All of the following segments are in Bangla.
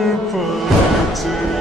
unprotected.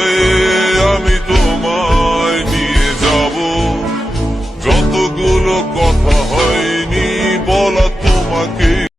চলে আমি তোমায় নিয়ে যাব। যতগুলো কথা হয়নি